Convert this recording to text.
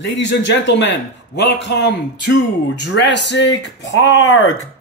Ladies and gentlemen, welcome to Jurassic Park.